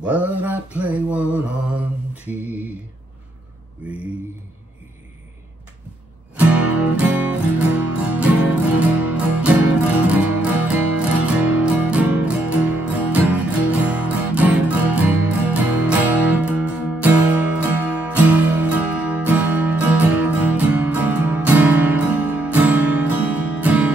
but I play one on TV.